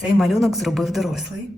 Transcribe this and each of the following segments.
Цей малюнок зробив дорослий,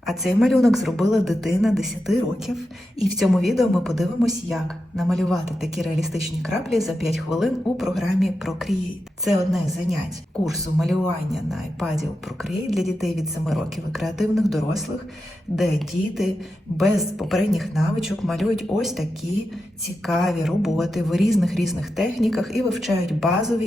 а цей малюнок зробила дитина 10 років. І в цьому відео ми подивимось, як намалювати такі реалістичні краплі за 5 хвилин у програмі Procreate. Це одне з занять курсу малювання на iPad у Procreate для дітей від 7 років і креативних дорослих, де діти без попередніх навичок малюють ось такі цікаві роботи в різних різних техніках і вивчають базові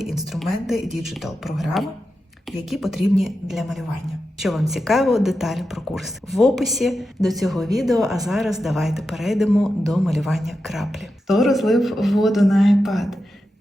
інструменти діджитал програми які потрібні для малювання. Що вам цікаво, деталі про курс в описі до цього відео. А зараз давайте перейдемо до малювання краплі. Хто розлив воду на iPad?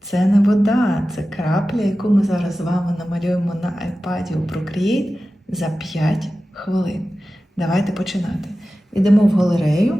Це не вода, це крапля, яку ми зараз з вами намалюємо на iPad у Procreate за 5 хвилин. Давайте починати. Йдемо в галерею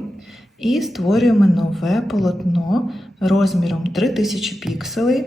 і створюємо нове полотно розміром 3000 пікселей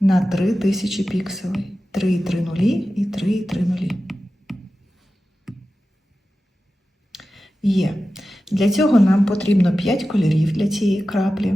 на 3000 пікселей. 3,3 нулі і 3,3 нулі. Є. Для цього нам потрібно 5 кольорів для цієї краплі.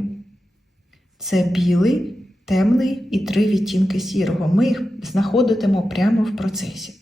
Це білий, темний і три відтінки сірого. Ми їх знаходитимо прямо в процесі.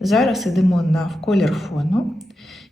Зараз йдемо на колір фону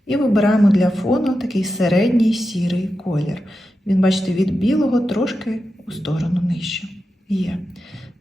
і вибираємо для фону такий середній сірий колір. Він, бачите, від білого трошки у сторону нижче. Є.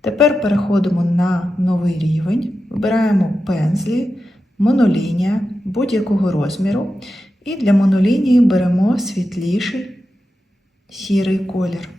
Тепер переходимо на новий рівень, вибираємо пензлі, монолінія будь-якого розміру. І для монолінії беремо світліший сірий колір.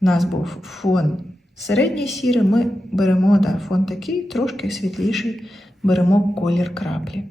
У нас був фон середній сірий, ми беремо да, фон такий, трошки світліший, беремо колір краплі.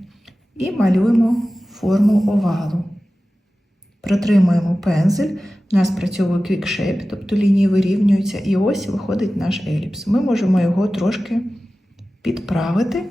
І малюємо форму овалу. Протримуємо пензель, у нас працює Shape, тобто лінії вирівнюються, і ось виходить наш еліпс. Ми можемо його трошки підправити,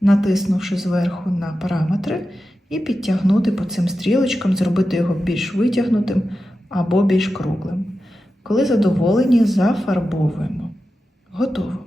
натиснувши зверху на параметри, і підтягнути по цим стрілочкам, зробити його більш витягнутим або більш круглим. Коли задоволені, зафарбовуємо. Готово.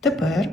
Тепер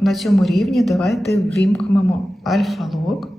на цьому рівні давайте ввімкнемо альфа-лог.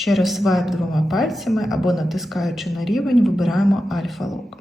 Через свайп двома пальцями або натискаючи на рівень, вибираємо альфа-лог.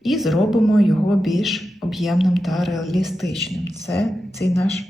І зробимо його більш об'ємним та реалістичним. Це цей наш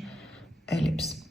еліпс.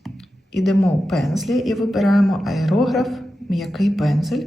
Ідемо у пензлі і вибираємо аерограф, м'який пензель.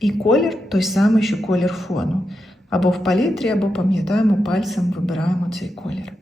І колір той самий, що колір фону. Або в палітрі, або пам'ятаємо пальцем вибираємо цей колір.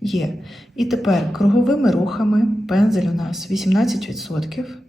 Є. І тепер круговими рухами пензель у нас 18%.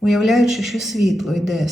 Уявляючи, що світло йде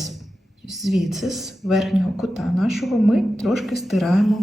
звідси, з верхнього кута нашого, ми трошки стираємо,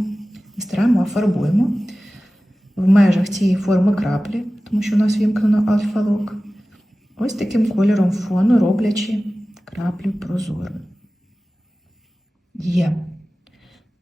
стираємо, а фарбуємо в межах цієї форми краплі, тому що у нас вімкнено альфа-лок. Ось таким кольором фону роблячи краплю прозорою. Є.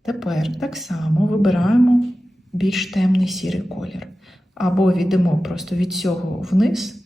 Тепер так само вибираємо більш темний сірий колір. Або відемо просто від цього вниз.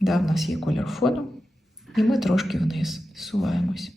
Да, в нас є колір фону. І ми трошки вниз суваємось.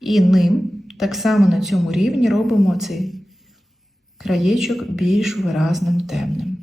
І ним, так само на цьому рівні, робимо цей краєчок більш виразним темним.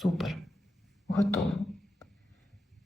Супер. Готово.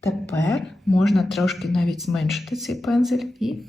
Тепер можна трошки навіть зменшити цей пензель і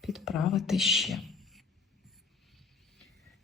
підправити ще.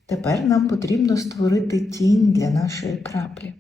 Тепер нам потрібно створити тінь для нашої краплі.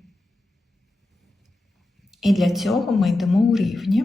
І для цього ми йдемо у рівні,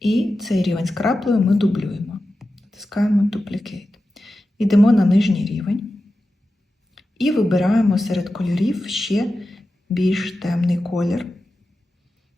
і цей рівень з краплею ми дублюємо. Натискаємо Duplicate. Йдемо на нижній рівень і вибираємо серед кольорів ще більш темний колір,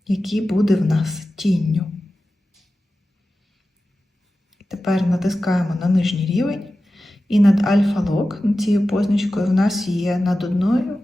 який буде в нас тінню. Тепер натискаємо на нижній рівень. І над альфа-лог, цією позначкою, в нас є над одною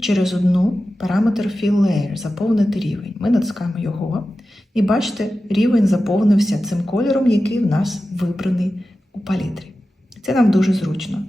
через одну параметр Fill Layer, заповнити рівень. Ми натискаємо його. І бачите, рівень заповнився цим кольором, який в нас вибраний у палітрі. Це нам дуже зручно.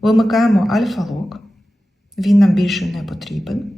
Вимикаємо альфа-лог, він нам більше не потрібен.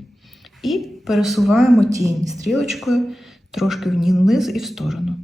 І пересуваємо тінь стрілочкою трошки вниз і в сторону.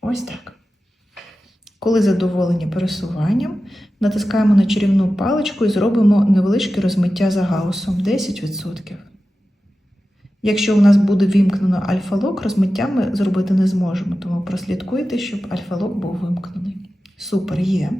Ось так. Коли задоволені пересуванням, натискаємо на чарівну паличку і зробимо невеличке розмиття за гаусом 10%. Якщо у нас буде вимкнено альфа-лок, розмиття ми зробити не зможемо, тому прослідкуйте, щоб альфа-лок був вимкнений. Супер, є.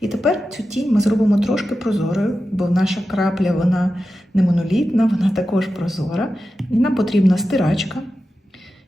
І тепер цю тінь ми зробимо трошки прозорою, бо наша крапля вона не монолітна, вона також прозора. І Нам потрібна стирачка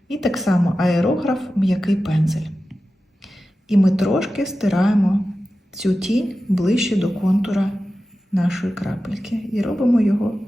і так само аерограф, м'який пензель. І ми трошки стираємо цю тінь ближче до контура нашої крапельки і робимо його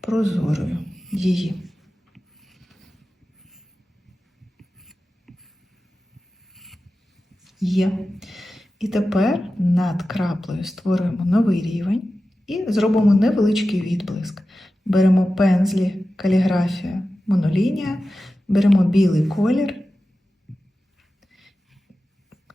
прозорою її. Є. І тепер над краплею створюємо новий рівень і зробимо невеличкий відблиск. Беремо пензлі, каліграфія, монолінія, беремо білий колір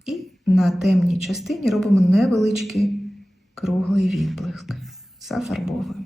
і на темній частині робимо невеличкий круглий відблиск. Зафарбовуємо.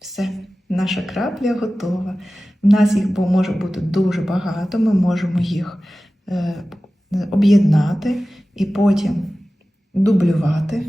Все, наша крапля готова. У нас їх бо може бути дуже багато, ми можемо їх е, об'єднати і потім дублювати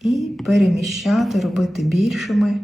і переміщати, робити більшими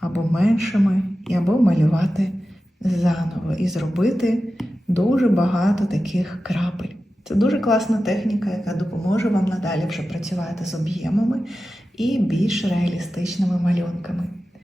або меншими, і або малювати заново і зробити дуже багато таких крапель. Це дуже класна техніка, яка допоможе вам надалі вже працювати з об'ємами і більш реалістичними малюнками.